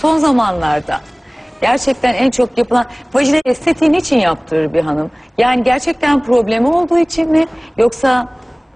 Son zamanlarda gerçekten en çok yapılan vajina estetiği için yaptırır bir hanım? Yani gerçekten problemi olduğu için mi yoksa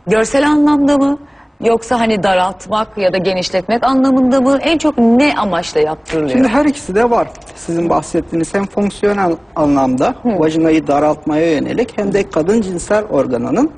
görsel anlamda mı yoksa hani daraltmak ya da genişletmek anlamında mı en çok ne amaçla yaptırılıyor? Şimdi her ikisi de var. Sizin bahsettiğiniz hem fonksiyonel anlamda vajinayı daraltmaya yönelik hem de kadın cinsel organının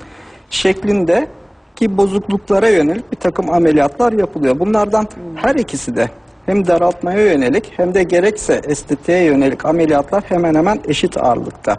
şeklinde ki bozukluklara yönelik bir takım ameliyatlar yapılıyor. Bunlardan her ikisi de hem daraltmaya yönelik hem de gerekse estetiğe yönelik ameliyatlar hemen hemen eşit ağırlıkta.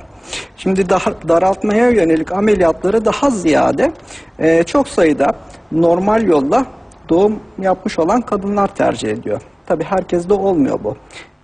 Şimdi daha daraltmaya yönelik ameliyatları daha ziyade e, çok sayıda normal yolla doğum yapmış olan kadınlar tercih ediyor. Tabi herkes de olmuyor bu.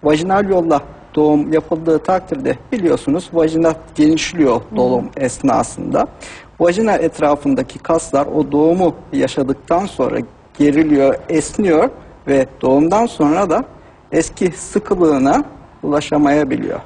Vajinal yolla doğum yapıldığı takdirde biliyorsunuz vajina genişliyor doğum esnasında. Vajina etrafındaki kaslar o doğumu yaşadıktan sonra geriliyor, esniyor ve doğumdan sonra da eski sıkılığına ulaşamayabiliyor.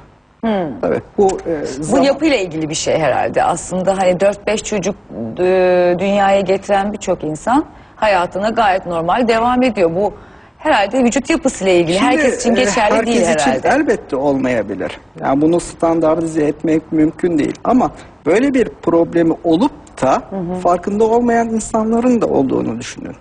Tabii bu e, Bu zaman- yapıyla ilgili bir şey herhalde. Aslında hani 4-5 çocuk e, dünyaya getiren birçok insan hayatına gayet normal devam ediyor. Bu herhalde vücut yapısıyla ilgili. Şimdi, herkes için e, geçerli herkes değil için herhalde. elbette olmayabilir. Yani bunu standartize etmek mümkün değil. Ama böyle bir problemi olup da farkında olmayan insanların da olduğunu düşünün.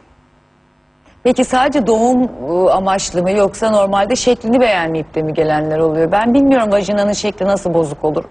Peki sadece doğum e, amaçlı mı yoksa normalde şeklini beğenmeyip de mi gelenler oluyor? Ben bilmiyorum vajinanın şekli nasıl bozuk olur.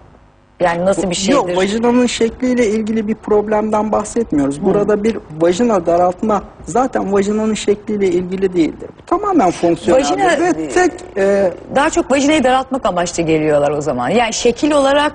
Yani nasıl bir şeydir? Yok vajinanın şekliyle ilgili bir problemden bahsetmiyoruz. Burada bir vajina daraltma zaten vajinanın şekliyle ilgili değildir. Bu tamamen fonksiyonel Vajina- ve tek e, Daha çok vajinayı daraltmak amaçlı geliyorlar o zaman. Yani şekil olarak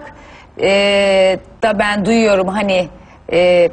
e, da ben duyuyorum hani e,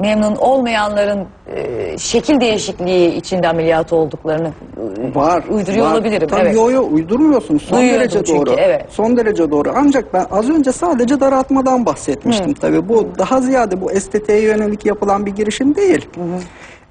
memnun olmayanların e, şekil değişikliği içinde ameliyat olduklarını e, Var. uyduruyor var. olabilirim. Tabii evet. yo yo uydurmuyorsun. Son Duyuyordum derece çünkü, doğru. evet. Son derece doğru. Ancak ben az önce sadece daraltmadan bahsetmiştim tabii. Bu daha ziyade bu estetiğe yönelik yapılan bir girişim değil.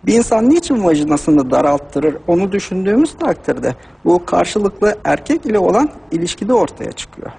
Bir insan niçin vajinasını daralttırır onu düşündüğümüz takdirde bu karşılıklı erkek ile olan ilişkide ortaya çıkıyor.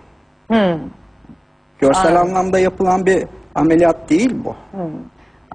Görsel Anladım. anlamda yapılan bir ameliyat değil bu.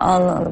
Anladım.